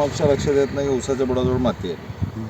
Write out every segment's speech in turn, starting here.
मागच्या लक्षात येत नाही की ऊसाच्या बुडाजवळ माती आहे.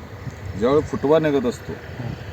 ज्यावेळी फुटवा निघत असतो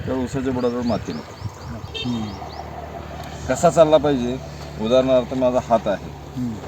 त्यावेळी ऊसाच्या बुडाजवळ माती निघते. कसा चालला पाहिजे? उदाहरणार्थ माझा हात आहे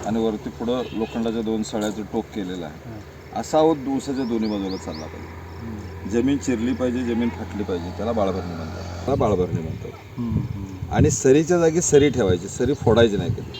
आणि वरती पुढं लोखंडाच्या दोन सळ्याचं टोक केलेलं आहे. असा ऊसाच्या दोन्ही बाजूला चालला पाहिजे. जमीन चिरली पाहिजे जमीन फाटली पाहिजे त्याला बाळभरणी म्हणतात. त्याला बाळभरणी म्हणतात. आणि सरीच्या जागी सरी ठेवायची सरी फोडायची नाही कधी.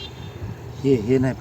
हे हे नाही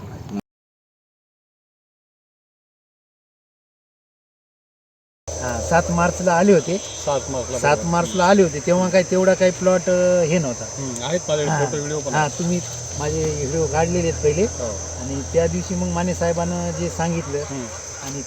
सात मार्चला आले होते. सात मार्चला सात मार्चला आले होते. तेव्हा काय तेवढा काही प्लॉट हे नव्हता. आहेत हा. फोटो व्हिडिओ पण. हा तुम्ही माझे व्हिडिओ काढलेले आहेत पहिले. हो. आणि त्या दिवशी मग माने साहेबांना जे सांगितलं हम्म. आणि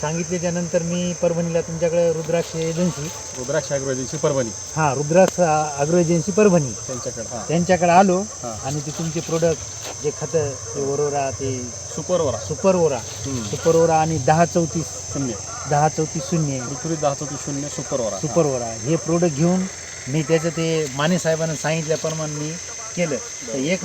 सांगितल्याच्या नंतर मी परभणीला तुमच्याकडे Rudraksh agency Rudraksh agro agency Parbhani. हा रुद्राक्ष अग्रो एजन्सी परभणी. त्यांच्याकडे हा. त्यांच्याकडे आलो हा. आणि ते तुमचे प्रोडक्ट जे खतं ते ओरोरा ते सुपरवरा सुपर ओरा हम्म. सुपर ओरा आणि दहा चौतीस शून्य. दहा चौतीस शून्य विक्री दहा चौतीस शून्य सुपरवरा सुपर ओरा हे प्रोडक्ट घेऊन मी त्याचं ते माने साहेबांना सांगितल्याप्रमाणे मी केलं तर एक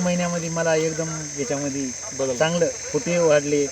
महिन्यामध्ये मला एकदम याच्यामध्ये चांगलं फुटे वाढले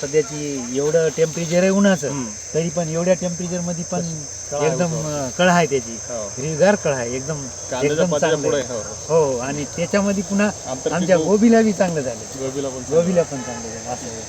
सध्याची एवढं टेम्परेचर आहे उन्हाचं. तरी पण एवढ्या टेम्परेचरमध्ये पण कळा आहे एकदम कळा आहे त्याची हो. हिरवीगार कळा आहे एकदम एकदम चांगलं. हो, हो. हो आणि त्याच्यामध्ये पुन्हा आमच्या गोबीला बी चांगलं झालं गोबीला पण चांगलं. पण झालं असं.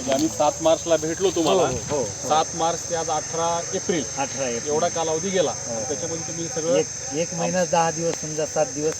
म्हणजे आम्ही सात मार्चला भेटलो तुम्हाला हो, हो, हो. सात मार्च ते आज अठरा एप्रिल अठरा एक एवढा कालावधी गेला हो. त्याच्यामध्ये तुम्ही सगळं एक एक महिना दहा दिवस समजा सात दिवस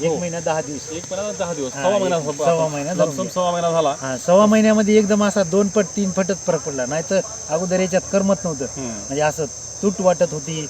एक हो. महिना दहा दिवस एक महिना दहा दिवस हा, सव्वा एक- महिना सव्वा महिना धरून लमसम घ्या. सव्वा महिना झाला हा सव्वा महिन्यामध्ये एकदम असा दोन पट तीन पटच फरक पडला नाही तर अगोदर याच्यात करमत नव्हतं हम्म. म्हणजे असं तूट वाटत होती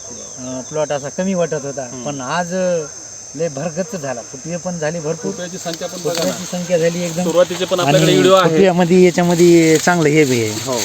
प्लॉट असा कमी वाटत होता. पण आज अं, लय भरगच्च झाला. फुटवे पण झाली भरपूर. फुटव्याची संख्या पण बघा ना. फुटव्याची संख्या झाली एकदम. सुरुवातीचे पण आणि आपल्याकडे व्हिडिओ आहे फुटव्यामध्ये याच्यामध्ये चांगलं हे बी आहे. हो.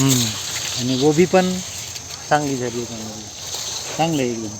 हम्म. आणि गोबी पण चांगली झाली याच्यामध्ये चांगलं आहे एकदम.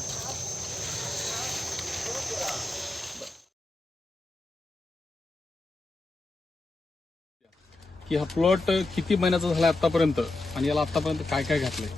की हा प्लॉट किती महिन्याचा झाला आतापर्यंत? आणि याला आतापर्यंत काय काय घातलंय?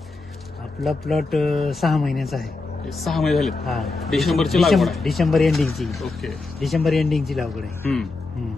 आपला प्लॉट सहा महिन्याचा आहे. सहा महिने झाले हा. डिसेंबरची लागवड डिसेंबर आहे. डिसेंबर एंडिंगची ओके. डिसेंबर एंडिंगची लागवड आहे. हम्म. हम्म.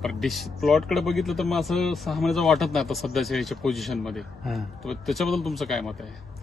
पण डिश प्लॉटकडे बघितलं तर मग असं सहा महिन्याचं वाटत नाही आता सध्याच्या याच्या पोझिशनमध्ये हा. तर त्याच्याबद्दल तुमचं काय मत आहे?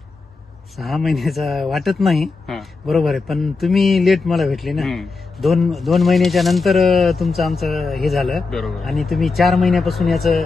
सहा महिन्याचा वाटत नाही. हा. बरोबर आहे. पण तुम्ही लेट मला भेटले ना. हम्म. दोन दोन महिन्याच्या नंतर अं, तुमचं आमचं हे झालं. बरोबर. आणि तुम्ही चार महिन्यापासून याचं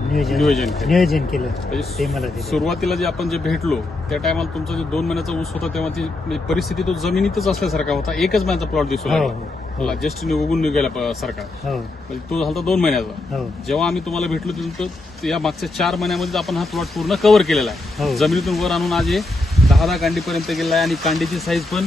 नियोजन नियोजन केलं. नियोजन केलं. म्हणजे ते मला दिलं. सुरुवातीला जे आपण जे भेटलो त्या टायमाला तुमचा जे दोन महिन्याचा ऊस होता तेव्हा ती म्हणजे परिस्थिती तो जमिनीतच असल्यासारखा होता. एकच महिन्याचा प्लॉट दिसू हो लागला हो. जस्ट उगून निघाला प- सारखा. हो. म्हणजे तो झाला दोन महिन्याचा. हो. जेव्हा आम्ही तुम्हाला भेटलो तिथं या मागच्या चार महिन्यामध्ये आपण हा प्लॉट पूर्ण कव्हर केलेला आहे. हो. जमिनीतून वर आणून आज हे दहा दहा कांडीपर्यंत गेला आहे आणि कांडीची साईज पण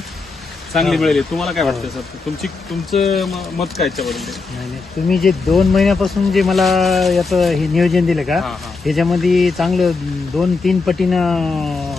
चांगली हो. मिळाली. तुम्हाला काय वाटतं सर? तुमची तुमचं म- मत काय याच्याबद्दल नाही, नाही. तुम्ही जे दोन महिन्यापासून जे मला याचं हे नियोजन दिलं का हा हा. त्याच्यामध्ये चांगलं दोन तीन पटीनं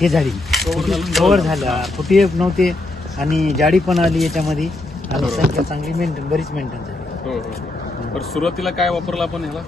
हे झाली. Cover झालं, कव्हर झालं. फुटी नव्हते आणि जाडी पण आली याच्यामध्ये. आणि. संख्या चांगली मेंटेन बरीच मेंटेन झाली. हो हो बरं सुरुवातीला काय वापरलं आपण ह्याला?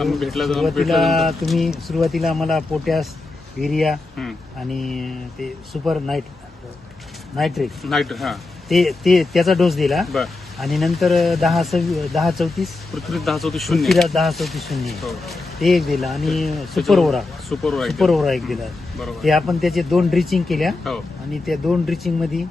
आम्ही भेटल्या सुरुवातीला तुम्ही सुरुवातीला मला पोटॅस युरिया. आणि ते सुपर नाईट नायट्रिक. नाईट हा. ते ते त्याचा डोस दिला. बर. आणि नंतर दहा सव्वी दहा चौतीस. पृथ्वी दहा चौतीस शून्य. पृथ्वीराज दहा चौतीस शून्य. हो. ते एक दिला आणि super aura. Super aura super aura एक दिला. बरोबर. ते आपण त्याचे दोन ड्रिचिंग केल्या. हो. आणि त्या दोन ड्रिचिंगमध्ये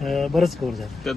अं, बरंच कव्हर झालं. त्यात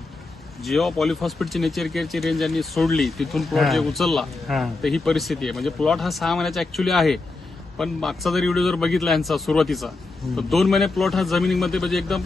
जेव्हा पॉलिफॉस्फेटची नेचर केअरची रेंज यांनी सोडली तिथून प्लॉट हा. जे उचलला हा. तर ही परिस्थिती आहे. म्हणजे प्लॉट हा सहा महिन्याचा ऍक्च्युली आहे. पण मागचा जर व्हिडिओ जर बघितला यांचा सुरुवातीचा तर दोन महिने प्लॉट हा जमिनीमध्ये म्हणजे एकदम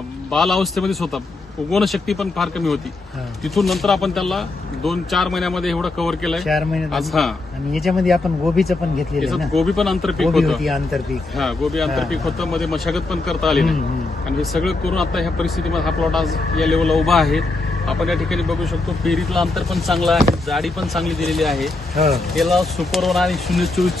बाल अवस्थेमध्येच होता. उगवण शक्ती पण फार कमी होती. हा. तिथून नंतर आपण त्याला दोन चार महिन्यामध्ये एवढं कव्हर केलंय. चार महिन्यात हा. आणि याच्यामध्ये आपण गोबीचं पण घेतलेलं ना. गोबी पण आंतरपीक होतं. आंतरपीक. हा गोबी आंतरपीक होतं. मध्ये मशागत पण करता आली नाही. आणि हे सगळं करून आता ह्या परिस्थितीमध्ये हा प्लॉट आज या लेवलला उभा आहे. आपण या ठिकाणी बघू शकतो पेरीतलं अंतर पण चांगलं आहे. जाडी पण चांगली दिलेली आहे. हो. त्याला सुपर वन आणि शून्य चोवीस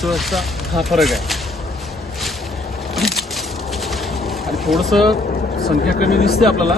चोवीसचा हा फरक आहे. आणि थोडस संख्या कमी दिसते आपल्याला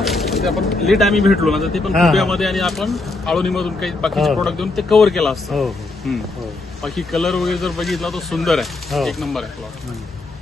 आपण लेट आम्ही भेटलो ना तर ते पण हा. आणि आपण आळवणीमधून काही बाकीचे हो. प्रोडक्ट देऊन ते कव्हर केलं असतं हो हम्म. हो बाकी कलर वगैरे जर बघितला तर सुंदर हो. आहे एक नंबर आहे प्लॉट.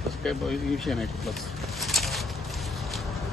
तसं काही ब- विषय नाही कुठलाच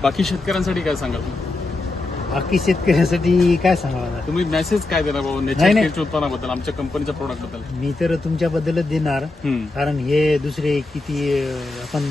बाकी शेतकऱ्यांसाठी काय सांगाल बाकी शेतकऱ्यासाठी काय सांगावं आता? तुम्ही मेसेज काय देणार बाबा नाही, नाही. उत्पादनाबद्दल आमच्या कंपनीच्या प्रोडक्टबद्दल मी तर तुमच्याबद्दलच देणार हम्म. कारण हे दुसरे किती अं, आपण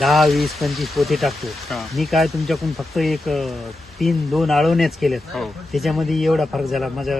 दहा वीस पंचवीस पोते टाकतो. हा. मी काय तुमच्याकडून फक्त एक अं, तीन दोन आळवण्याच केल्यात हो. त्याच्यामध्ये एवढा फरक झाला. माझा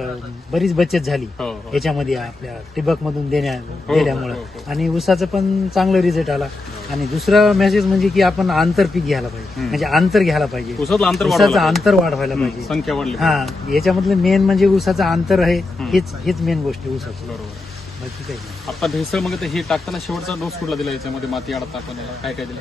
बरीच बचत झाली. हो हो. याच्यामध्ये आपल्या टिबक मधून देण्या हो, दिल्यामुळं. हो, हो. आणि ऊसाचं पण चांगलं रिझल्ट आला. आणि दुसरा मेसेज म्हणजे की आपण आंतर पीक घ्यायला पाहिजे. हम्म. म्हणजे अंतर घ्यायला पाहिजे. उसातलं अंतर ऊसाचं वाढवलं पाहिजे. अंतर वाढवायला पाहिजे. संख्या वाढली हा. याच्यामधलं मेन म्हणजे ऊसाचं अंतर आहे. हेच हेच मेन गोष्ट आहे ऊसाचं. बरोबर. बाकी काही नाही आता भेसळ मग हे टाकताना शेवटचा डोस कुठला दिला याच्यामध्ये? माती आडत टाकताना काय काय दिलं?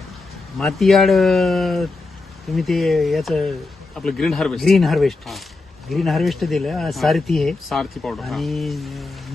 माती आड अं, तुम्ही ते याचं आपलं ग्रीन हार्वेस्ट. Green harvest. हा. ग्रीन हार्वेस्ट दिलं सारथी आहे. सारथी पावडर. आणि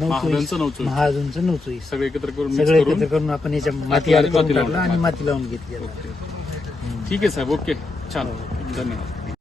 नऊ महाजनचं नऊ. महाजनचं सगळे एकत्र करून मिक्स सगळं करून एकत्र करून आपण याच्या माती आड करून माती लावून टाकलं. आणि. माती लावून घेतली. ओके. ठीक आहे साहेब ओके. छान. धन्यवाद.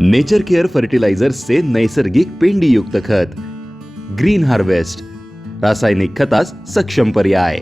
नेचर केअर फर्टिलायझर्सचे नैसर्गिक पेंडीयुक्त खत. ग्रीन हार्वेस्ट रासायनिक खतास सक्षम पर्याय.